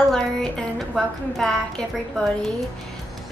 Hello and welcome back everybody.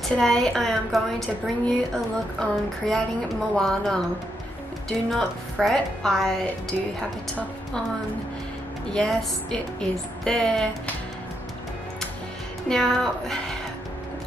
Today I am going to bring you a look on creating Moana. Do not fret, I do have a top on. Yes, it is there. Now,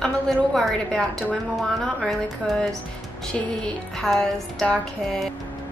I'm a little worried about doing Moana only because she has dark hair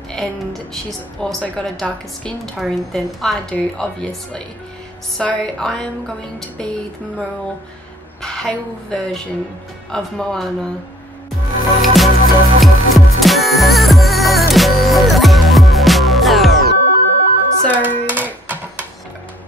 and she's also got a darker skin tone than I do obviously. So I am going to be the more pale version of Moana. So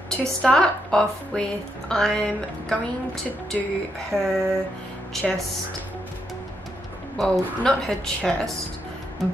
to start off with, I'm going to do her chest, well not her chest,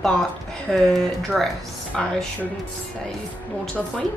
but her dress. I shouldn't say more to the point.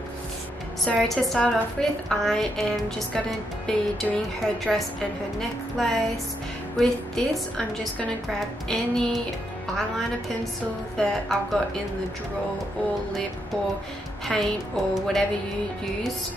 So to start off with, I am just going to be doing her dress and her necklace. With this, I'm just going to grab any eyeliner pencil that I've got in the drawer or lip or paint or whatever you use,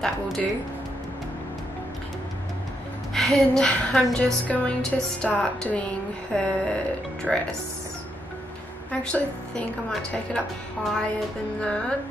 that will do. And I'm just going to start doing her dress. I actually think I might take it up higher than that.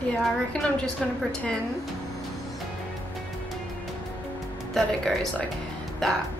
Yeah, I reckon I'm just to pretend that it goes like that.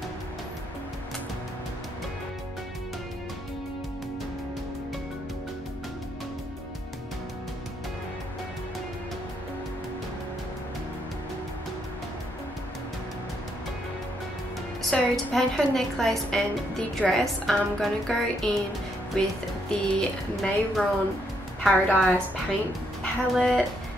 So to paint her necklace and the dress, I'm going to go in with the Mehron Paradise paint palette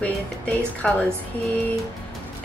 with these colors here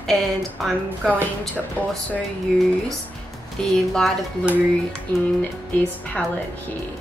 and I'm going to also use the lighter blue in this palette here.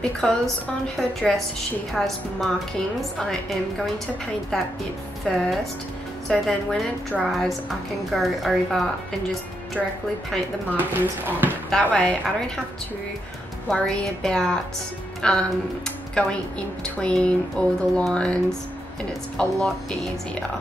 Because on her dress she has markings, I am going to paint that bit first so then when it dries I can go over and just directly paint the markings on. That way I don't have to worry about um, going in between all the lines and it's a lot easier.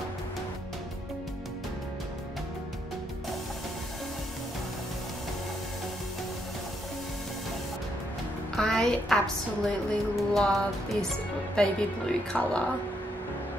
I absolutely love this baby blue colour.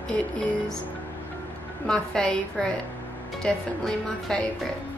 It is my favourite, definitely my favourite.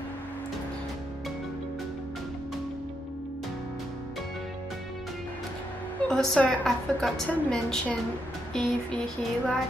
Also, I forgot to mention if you hear like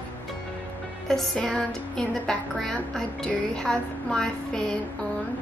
a sound in the background, I do have my fan on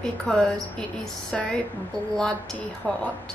because it is so bloody hot.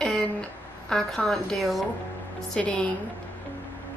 And I can't deal sitting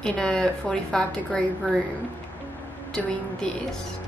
in a 45 degree room doing this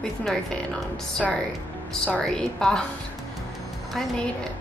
with no fan on. So sorry but I need it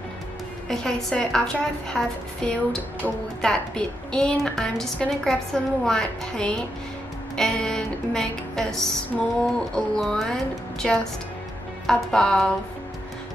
Okay, so after I have filled all that bit in, I'm just going to grab some white paint and make a small line just above,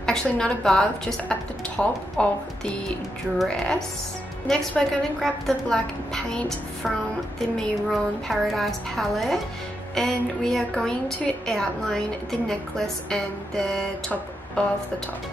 actually not above, just at the top of the dress. Next we're going to grab the black paint from the Mehron Paradise palette and we are going to outline the necklace and the top of the top.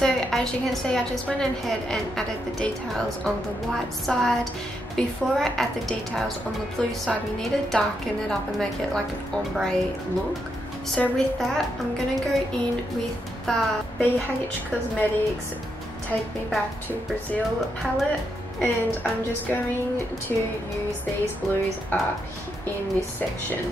So as you can see I just went ahead and added the details on the white side. Before I add the details on the blue side we need to darken it up and make it like an ombre look. So with that I'm going to go in with the BH Cosmetics Take Me Back to Brazil palette and I'm just going to use these blues up in this section.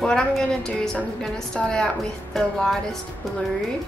What I'm going to do is I'm going to start out with the lightest blue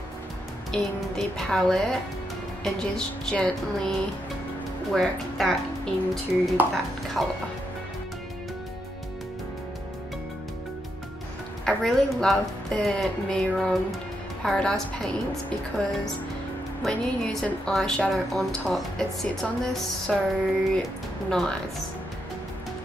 in the palette and just gently work that into that color. I really love the Mehron Paradise paints because when you use an eyeshadow on top it sits on this so nice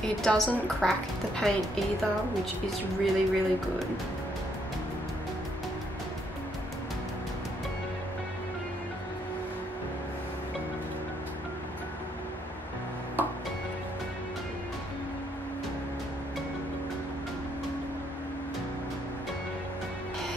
it doesn't crack the paint either, which is really, really good.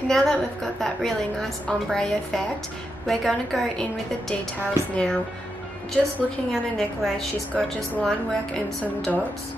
Now that we've got that really nice ombre effect, we're going to go in with the details now. Just looking at her necklace, she's got just line work and some dots.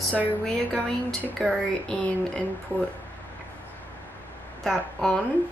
So we are going to go in and put that on.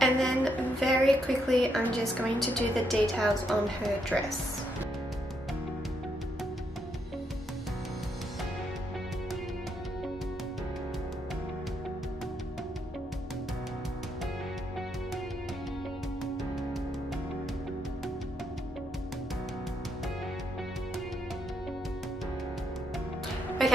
And then very quickly, I'm just going to do the details on her dress.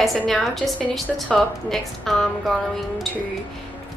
Okay, so now I've just finished the top. Next I'm going to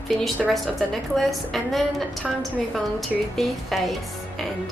finish the rest of the necklace and then time to move on to the face and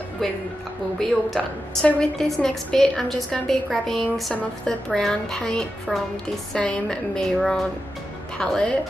we'll be all done. So with this next bit, I'm just going to be grabbing some of the brown paint from the same Mehron palette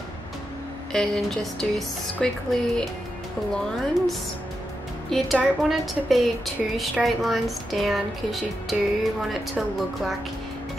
and just do squiggly lines. You don't want it to be two straight lines down because you do want it to look like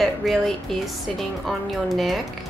it really is sitting on your neck.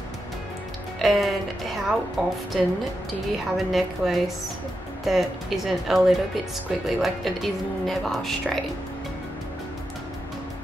And how often do you have a necklace that isn't a little bit squiggly? Like it is never straight.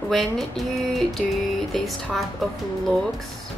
When you do these type of looks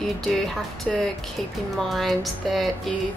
you do have to keep in mind that you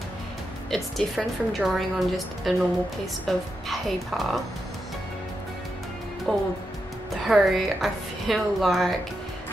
it's different from drawing on just a normal piece of paper. Or I feel like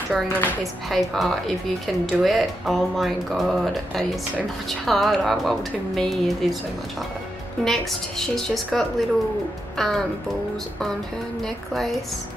drawing on a piece of paper, if you can do it, oh my god, that is so much harder. Well, to me, it is so much harder. Next, she's just got little um, balls on her necklace.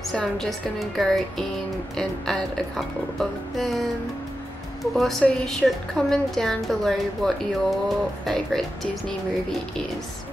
So I'm just gonna go in and add a couple of them. Also, you should comment down below what your favorite Disney movie is.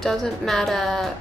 Doesn't matter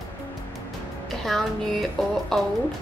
how new or old.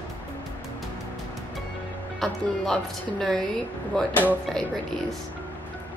I'd love to know what your favourite is.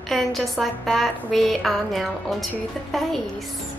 And just like that, we are now onto the face.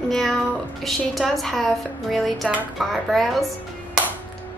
Now, she does have really dark eyebrows.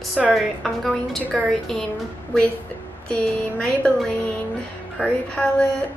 So I'm going to go in with the Maybelline Pro Palette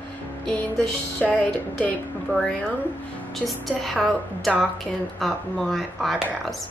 in the shade Deep Brown just to help darken up my eyebrows.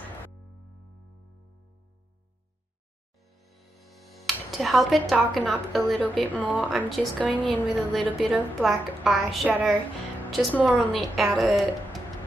To help it darken up a little bit more, I'm just going in with a little bit of black eyeshadow, just more on the outer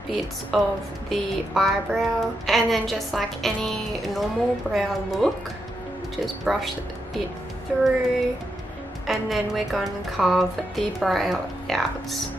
bits of the eyebrow. And then just like any normal brow look, just brush it through and then we're going to carve the brow out.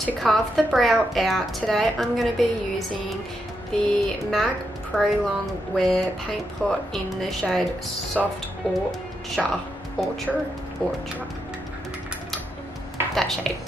To carve the brow out, today I'm going to be using the MAC Pro Longwear Paint Pot in the shade Soft Orchard. Orchard? Orchard. That shade.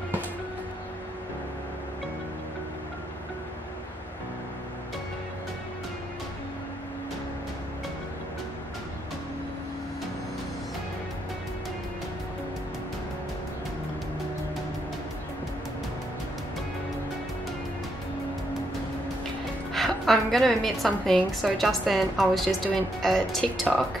I'm gonna admit something. So just then I was just doing a TikTok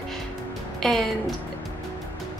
and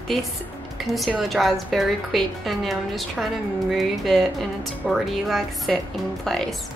this concealer dries very quick and now I'm just trying to move it and it's already like set in place.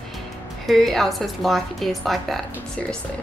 Who else's life is like that? Seriously.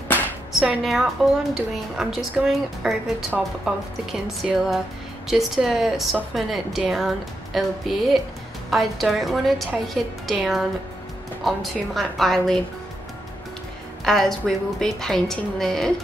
So now all I'm doing, I'm just going over top of the concealer just to soften it down a bit. I don't want to take it down onto my eyelid as we will be painting there.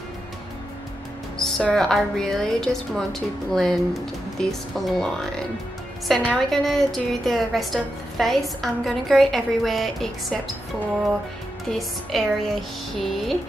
So I really just want to blend this line. So now we're to do the rest of the face. I'm to go everywhere except for this area here.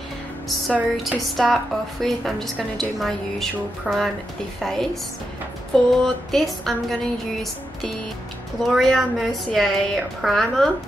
So to start off with, I'm just to do my usual prime the face. For this, I'm to use the Laura Mercier primer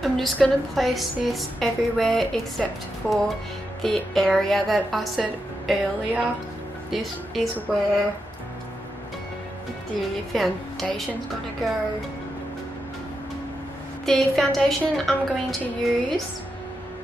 I'm just going to place this everywhere except for the area that I said earlier. This is where the foundation's to go. The foundation I'm going to use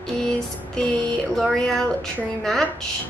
is the L'Oreal True Match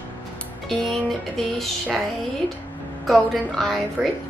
in the shade Golden Ivory.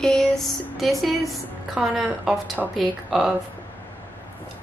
Is This is kind of off topic of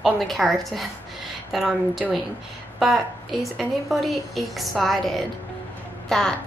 on the character that I'm doing but is anybody excited that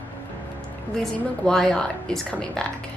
Lizzie McGuire is coming back?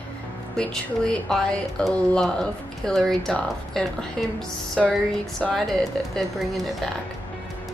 Literally, I love Hilary Duff and I am so excited that they're bringing it back.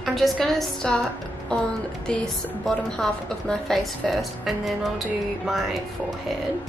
I'm just to start on this bottom half of my face first and then I'll do my forehead.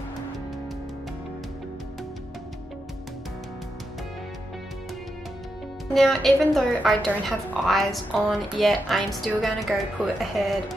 Now, even though I don't have eyes on yet, I'm still to go put ahead,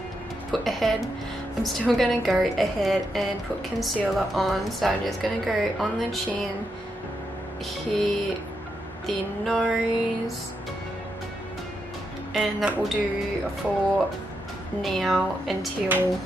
put ahead, I'm still to go ahead and put concealer on. So I'm just to go on the chin, here, the nose, and that will do for now until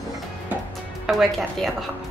I work out the other half.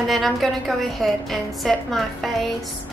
And then I'm going to go ahead and set my face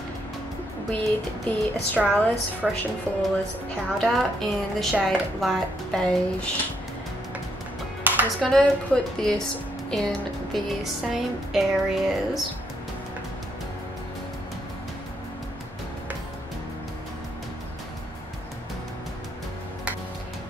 with the Australis Fresh and Flawless powder in the shade Light Beige. I'm just going to put this in the same areas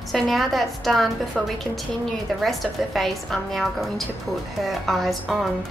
So now that's done, before we continue the rest of the face, I'm now going to put her eyes on.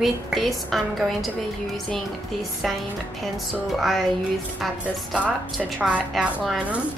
With this, I'm going to be using the same pencil I used at the start to try outline them.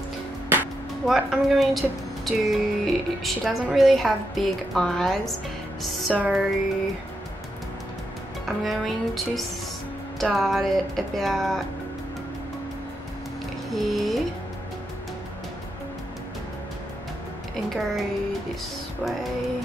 What I'm going to do, she doesn't really have big eyes, so I'm going to start it about here and go this way.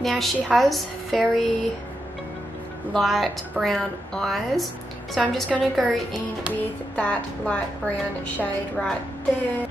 Now she has very light brown eyes. So I'm just going to go in with that light brown shade right there.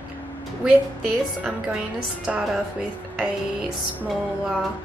With this, I'm going to start off with a smaller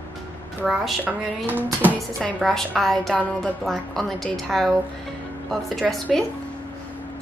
brush. I'm going to use the same brush I done all the black on the detail of the dress with.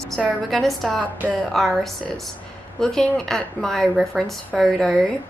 So we're going to start the irises. Looking at my reference photo,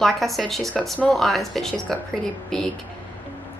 like I said, she's got small eyes, but she's got pretty big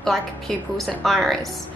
like pupils and iris.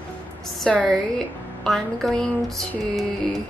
So I'm going to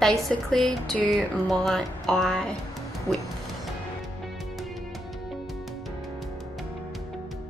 basically do my eye width.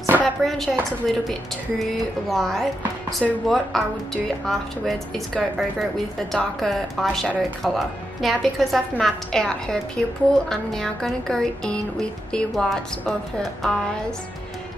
So that brown shade's a little bit too light. So what I would do afterwards is go over it with a darker eyeshadow colour. Now because I've mapped out her pupil, I'm now going to go in with the whites of her eyes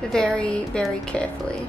very, very carefully.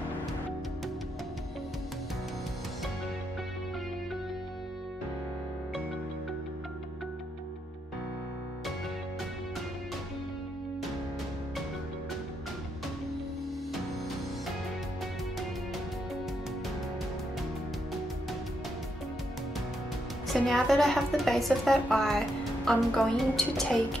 So now that I have the base of that eye, I'm going to take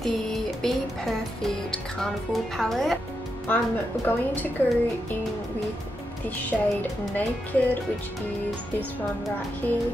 the Be Perfect Carnival palette. I'm going to go in with the shade Naked, which is this one right here,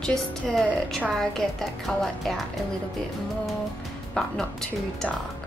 just to try to get that colour out a little bit more, but not too dark.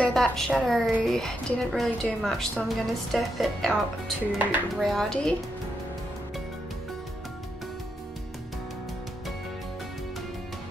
So that shadow didn't really do much, so I'm going to step it out to Rowdy.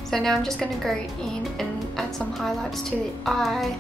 So now I'm just going to go in and add some highlights to the eye,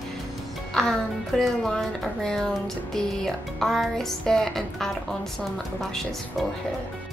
um, put a line around the iris there and add on some lashes for her.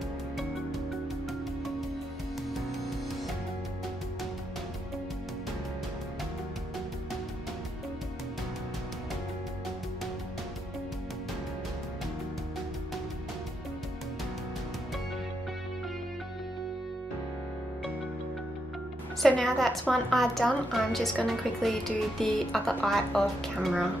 So now that's one eye done, I'm just going to quickly do the other eye off camera.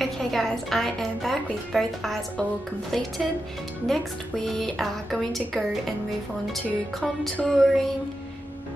Okay guys, I am back with both eyes all completed. Next we are going to go and move on to contouring,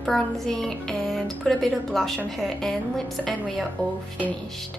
bronzing and put a bit of blush on her and lips and we are all finished.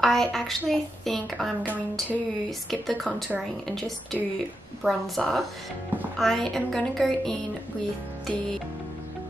I actually think I'm going to skip the contouring and just do bronzer. I am going to go in with the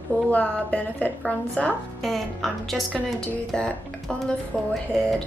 Hoola uh, Benefit Bronzer and I'm just going to do that on the forehead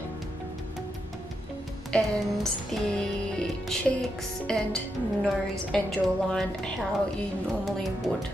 and the cheeks and nose and jawline how you normally would.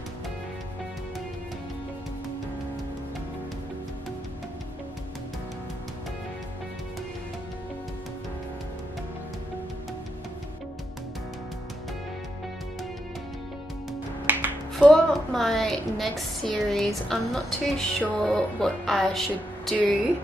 Series, I'm not too sure what I should do.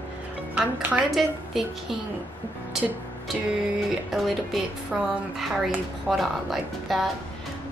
I'm kind of thinking to do a little bit from Harry Potter like that.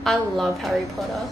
I love Harry Potter.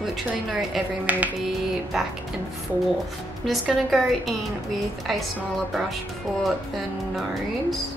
Literally know every movie back and forth. I'm just gonna go in with a smaller brush for the nose.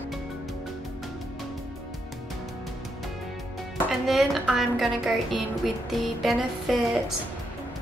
And then I'm to go in with the Benefit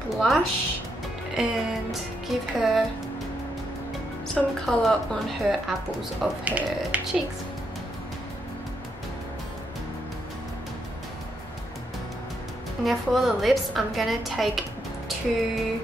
blush and give her some colour on her apples of her cheeks. Now for the lips, I'm going to take two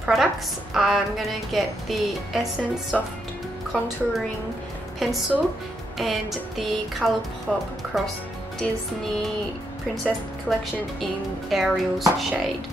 products. I'm going to get the Essence Soft Contouring Pencil and the Colourpop Cross Disney Princess Collection in Ariel's shade.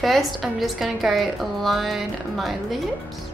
First, I'm just to go line my lips.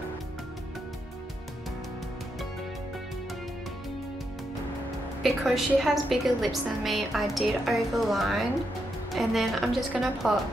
Because she has bigger lips than me, I did overline and then I'm just to pop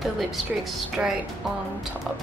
the lipstick straight on top.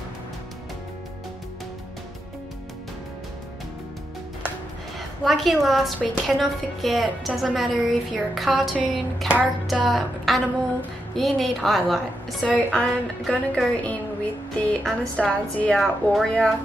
Lucky last, we cannot forget, doesn't matter if you're a cartoon, character, animal, you need highlight. So I'm to go in with the Anastasia Aurora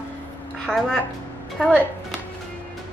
highlight palette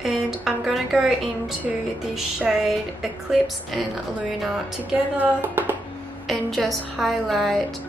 and I'm to go into the shade Eclipse and Luna together and just highlight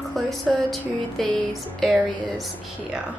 closer to these areas here.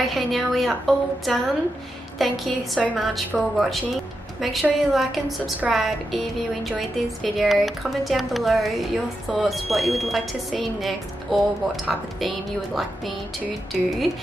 Okay, now we are all done. Thank you so much for watching. Make sure you like and subscribe if you enjoyed this video. Comment down below your thoughts, what you would like to see next or what type of theme you would like me to do.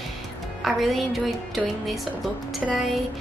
I really enjoyed doing this look today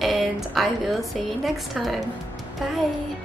and I will see you next time. Bye!